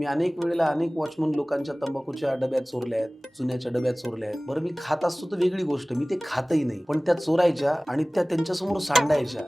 मी अनेक वेळेला अनेक वॉचमन लोकांच्या तंबाखूच्या डब्यात चोरल्या आहेत चुन्याच्या डब्यात चोरल्या आहेत. बरं मी खात असतो तर वेगळी गोष्ट मी ते खातही नाही. पण त्या चोरायच्या आणि त्या त्यांच्यासमोर सांडायच्या.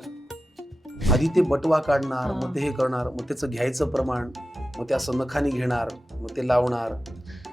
आधी ते बटवा काढणार मग ते हे करणार मग त्याचं घ्यायचं प्रमाण मग ते असं नखानी घेणार मग ते लावणार.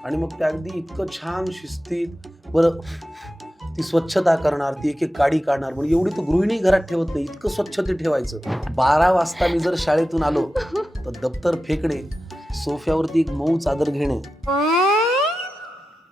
आणि मग ते अगदी इतकं छान शिस्तीत बरं ती स्वच्छता करणार ती एक एक काडी काढणार म्हणजे एवढी तर गृहिणी घरात ठेवत नाही इतकं स्वच्छ ते ठेवायचं. बारा वाजता मी जर शाळेतून आलो तर दप्तर फेकणे सोफ्यावरती एक मऊ चादर घेणे.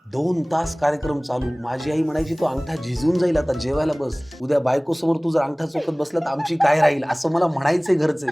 दोन तास कार्यक्रम चालू. माझी आई म्हणायची तो अंगठा झिजून जाईल आता जेवायला बस. उद्या बायको समोर तू जर अंगठा चोकत बसला तर आमची काय राहील? असं मला म्हणायचंय घरचे.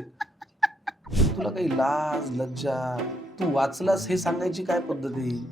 तुला काही लाज लज्जा? तू वाचलास हे सांगायची काय पद्धती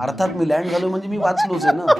अर्थात मी लँड झालो म्हणजे मी वाचलोच आहे ना?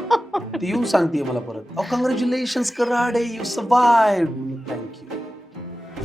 ती येऊन सांगते मला परत. अहो congratulation Karade you survive thank you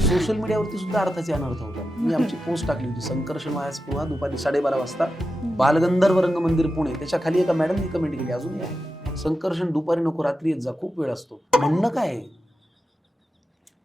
social मीडियावरती सुद्धा अर्थाचे अनर्थ होतात. मी आमची पोस्ट टाकली होती संकर्षण पोहा दुपारी साडेबारा वाजता. बालगंधर्व रंग मंदिर पुणे त्याच्याखाली एका मॅडमनी कमेंट केली अजूनही आहे. संकर्षण दुपारी नको रात्री येत जा खूप वेळ असतो. म्हणणं काय?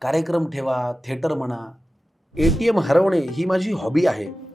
कार्यक्रम ठेवा थिएटर म्हणा एटीएम हरवणे ही माझी हॉबी आहे.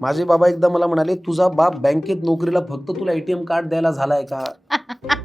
माझे बाबा एकदा मला म्हणाले तुझा बाप बँकेत नोकरीला फक्त तुला एटीएम कार्ड द्यायला झालाय का?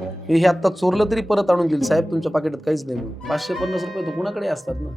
मी हे आता चोरलं तरी परत आणून देईल. साहेब तुमच्या पाकिटात काहीच नाही म्हणून. पाचशे पन्नास रुपये तर कुणाकडे असतात ना?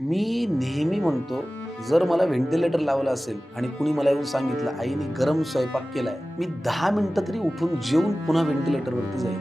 मी नेहमी म्हणतो जर मला व्हेंटिलेटर लावलं असेल आणि कुणी मला येऊन सांगितलं आईने गरम स्वयंपाक केलाय मी दहा मिनिटं तरी उठून जेवून पुन्हा व्हेंटिलेटरवरती जाईल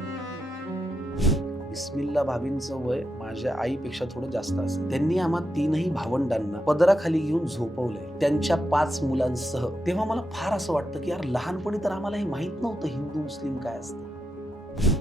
बिस्मिल्ला भाभींचं वय माझ्या आईपेक्षा थोडं जास्त असेल. त्यांनी आम्हा तीनही भावंडांना पदराखाली घेऊन झोपवलंय. त्यांच्या पाच मुलांसह. तेव्हा मला फार असं वाटतं की यार लहानपणी तर आम्हाला हे माहीत नव्हतं हिंदू मुस्लिम काय असतं.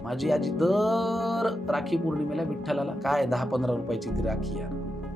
माझी आजी दर राखी पौर्णिमेला विठ्ठलाला काय दहा पंधरा रुपयाची ती राखी यार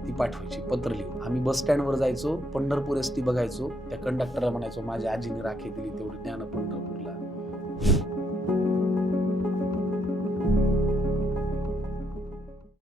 ती पाठवायची पत्र लिहून. आम्ही बस स्टँडवर जायचो पंढरपूर एस टी बघायचो त्या कंडक्टरला म्हणायचो माझ्या आजीने राखी दिली तेवढी ज्ञान पंढरपूरला